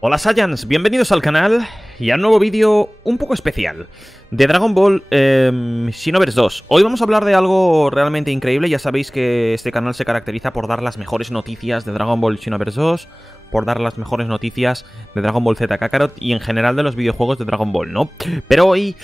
Hola Saiyans, bienvenidos al canal y a un nuevo vídeo un poco especial de Dragon Ball eh, Xenoverse 2. Hoy vamos a hablar de algo realmente increíble, ya sabéis que este canal se caracteriza por dar las mejores noticias de Dragon Ball Xenoverse 2, por dar las mejores noticias de Dragon Ball Z Kakarot y en general de los videojuegos de Dragon Ball, ¿no? Pero hoy...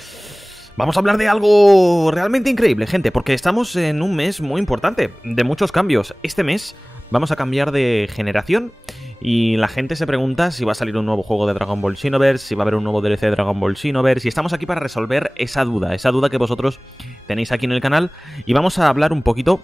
Vamos a hablar de algo realmente increíble, gente, porque estamos en un mes muy importante, de muchos cambios. Este mes vamos a cambiar de generación y la gente se pregunta si va a salir un nuevo juego de Dragon Ball Xenoverse, si va a haber un nuevo DLC de Dragon Ball Xenoverse, y estamos aquí para resolver esa duda, esa duda que vosotros tenéis aquí en el canal, y vamos a hablar un poquito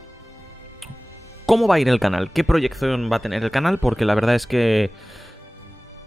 cómo va a ir el canal, qué proyección va a tener el canal, porque la verdad es que...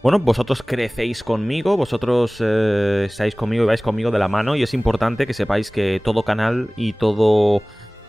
Bueno, vosotros crecéis conmigo, vosotros eh, estáis conmigo y vais conmigo de la mano y es importante que sepáis que todo canal y todo,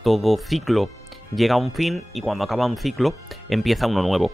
todo ciclo llega a un fin y cuando acaba un ciclo empieza uno nuevo.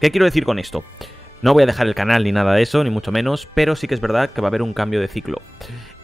¿Qué quiero decir con esto? No voy a dejar el canal ni nada de eso, ni mucho menos, pero sí que es verdad que va a haber un cambio de ciclo.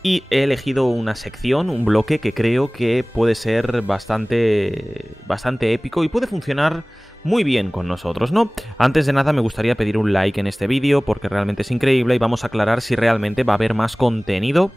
Y he elegido una sección, un bloque que creo que puede ser bastante, bastante épico y puede funcionar muy bien con nosotros, ¿no? Antes de nada me gustaría pedir un like en este vídeo porque realmente es increíble y vamos a aclarar si realmente va a haber más contenido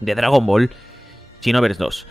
de Dragon Ball Xenoverse 2.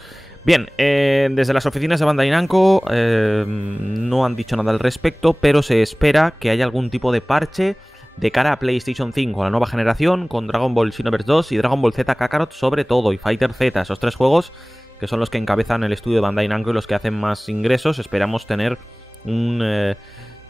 Bien, eh, desde las oficinas de Bandai Namco eh, no han dicho nada al respecto, pero se espera que haya algún tipo de parche de cara a PlayStation 5, a la nueva generación, con Dragon Ball Xenoverse 2 y Dragon Ball Z Kakarot sobre todo, y Fighter Z, esos tres juegos que son los que encabezan el estudio de Bandai Namco y los que hacen más ingresos. Esperamos tener un... Eh,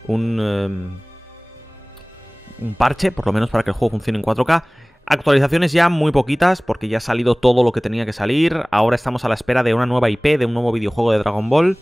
un, un parche, por lo menos para que el juego funcione en 4K. Actualizaciones ya muy poquitas, porque ya ha salido todo lo que tenía que salir. Ahora estamos a la espera de una nueva IP, de un nuevo videojuego de Dragon Ball.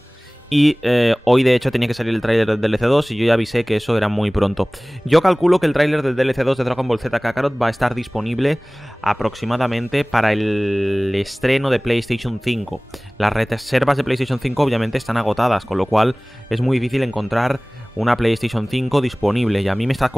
Y eh, hoy de hecho tenía que salir el tráiler del DLC 2 y yo ya avisé que eso era muy pronto. Yo calculo que el tráiler del DLC 2 de Dragon Ball Z Kakarot va a estar disponible aproximadamente para el estreno de PlayStation 5. Las reservas de PlayStation 5 obviamente están agotadas, con lo cual es muy difícil encontrar una PlayStation 5 disponible. Y a mí me está,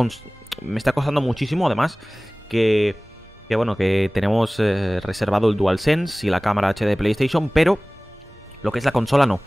me está costando muchísimo además que, bueno, que tenemos eh, reservado el DualSense y la cámara HD de PlayStation, pero lo que es la consola no.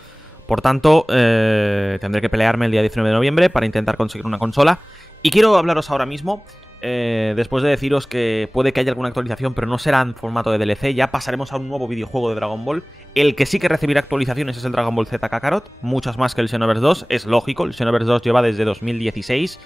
Por tanto, eh, tendré que pelearme el día 19 de noviembre para intentar conseguir una consola. Y quiero hablaros ahora mismo, eh, después de deciros que puede que haya alguna actualización, pero no será en formato de DLC, ya pasaremos a un nuevo videojuego de Dragon Ball. El que sí que recibirá actualizaciones es el Dragon Ball Z Kakarot, muchas más que el Xenoverse 2, es lógico, el Xenoverse 2 lleva desde 2016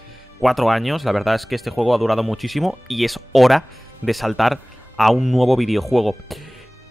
cuatro años. La verdad es que este juego ha durado muchísimo y es hora de saltar a un nuevo videojuego.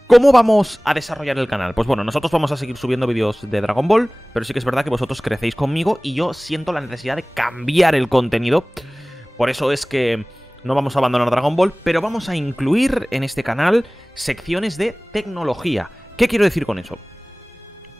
¿Cómo vamos a desarrollar el canal? Pues bueno, nosotros vamos a seguir subiendo vídeos de Dragon Ball, pero sí que es verdad que vosotros crecéis conmigo y yo siento la necesidad de cambiar el contenido. Por eso es que no vamos a abandonar Dragon Ball, pero vamos a incluir en este canal secciones de tecnología. ¿Qué quiero decir con eso?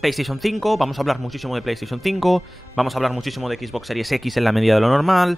PlayStation 5, vamos a hablar muchísimo de PlayStation 5, vamos a hablar muchísimo de Xbox Series X en la medida de lo normal,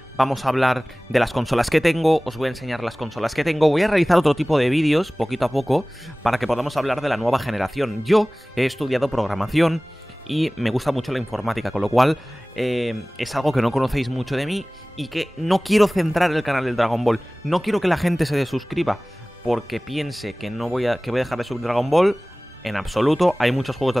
vamos a hablar de las consolas que tengo, os voy a enseñar las consolas que tengo, voy a realizar otro tipo de vídeos poquito a poco para que podamos hablar de la nueva generación. Yo he estudiado programación y me gusta mucho la informática, con lo cual eh, es algo que no conocéis mucho de mí y que no quiero centrar el canal del Dragon Ball, no quiero que la gente se desuscriba porque piense que no voy a que voy a dejar de subir Dragon Ball en absoluto. Hay muchos juegos de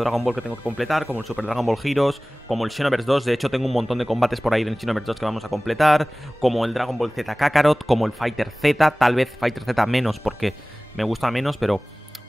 Dragon Ball que tengo que completar, como el Super Dragon Ball Heroes, como el Xenoverse 2. De hecho, tengo un montón de combates por ahí en Xenoverse 2 que vamos a completar, como el Dragon Ball Z Kakarot, como el Fighter Z. Tal vez Fighter Z menos porque me gusta menos, pero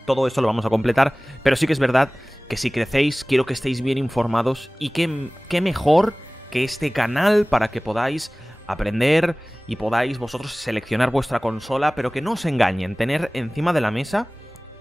todo eso lo vamos a completar. Pero sí que es verdad que si crecéis, quiero que estéis bien informados y que, qué mejor que este canal para que podáis aprender y podáis vosotros seleccionar vuestra consola, pero que no os engañen, tener encima de la mesa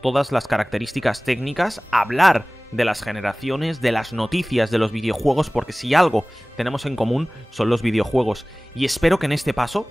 todas las características técnicas, hablar de las generaciones, de las noticias de los videojuegos, porque si algo tenemos en común son los videojuegos. Y espero que en este paso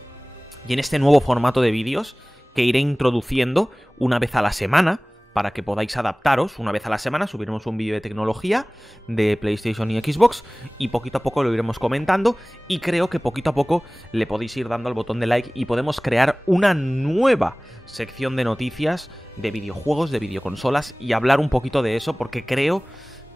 y en este nuevo formato de vídeos que iré introduciendo una vez a la semana, para que podáis adaptaros. Una vez a la semana subiremos un vídeo de tecnología de PlayStation y Xbox y poquito a poco lo iremos comentando y creo que poquito a poco le podéis ir dando al botón de like y podemos crear una nueva sección de noticias de videojuegos, de videoconsolas y hablar un poquito de eso porque creo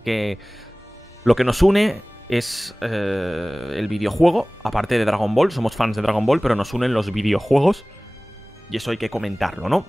que lo que nos une es eh, el videojuego, aparte de Dragon Ball, somos fans de Dragon Ball, pero nos unen los videojuegos y eso hay que comentarlo, ¿no?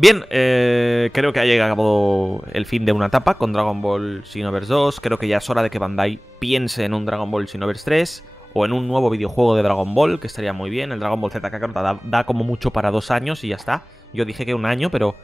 Bien, eh, creo que ha llegado el fin de una etapa con Dragon Ball Xenoverse 2. Creo que ya es hora de que Bandai piense en un Dragon Ball Xenoverse 3 o en un nuevo videojuego de Dragon Ball, que estaría muy bien. El Dragon Ball Z Kakarot da, da como mucho para dos años y ya está. Yo dije que un año, pero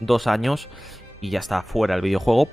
dos años y ya está fuera el videojuego.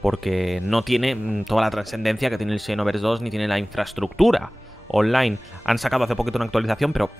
Porque no tiene mm, toda la trascendencia que tiene el Xenoverse 2, ni tiene la infraestructura online. Han sacado hace poquito una actualización, pero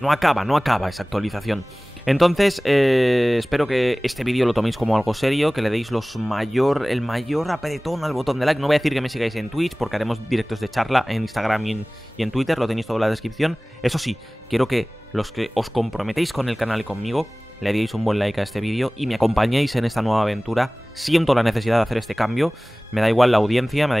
no acaba, no acaba esa actualización. Entonces, eh, espero que este vídeo lo toméis como algo serio, que le deis los mayor, el mayor apretón al botón de like. No voy a decir que me sigáis en Twitch, porque haremos directos de charla en Instagram y en, Twitter, lo tenéis todo en la descripción. Eso sí, quiero que los que os comprometéis con el canal y conmigo, le deis un buen like a este vídeo y me acompañéis en esta nueva aventura. Siento la necesidad de hacer este cambio, me da igual la audiencia, me da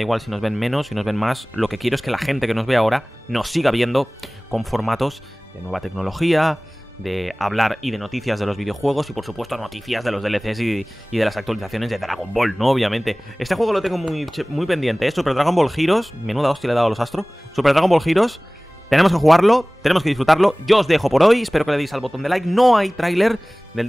igual si nos ven menos, si nos ven más. Lo que quiero es que la gente que nos ve ahora nos siga viendo con formatos de nueva tecnología, de hablar y de noticias de los videojuegos y por supuesto noticias de los DLCs y, de las actualizaciones de Dragon Ball, ¿no? Obviamente. Este juego lo tengo muy, muy pendiente, ¿eh? Super Dragon Ball Heroes, menuda hostia le he dado a los astros. Super Dragon Ball Heroes, tenemos que jugarlo, tenemos que disfrutarlo. Yo os dejo por hoy, espero que le deis al botón de like. No hay tráiler del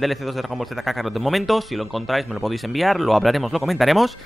DLC 2 de Dragon Ball Z Kakarot de momento. Si lo encontráis me lo podéis enviar, lo hablaremos, lo comentaremos.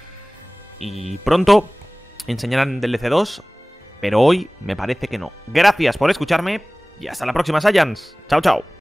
Y pronto enseñarán DLC 2, pero hoy me parece que no. Gracias por escucharme y hasta la próxima, Saiyans. Chao, chao.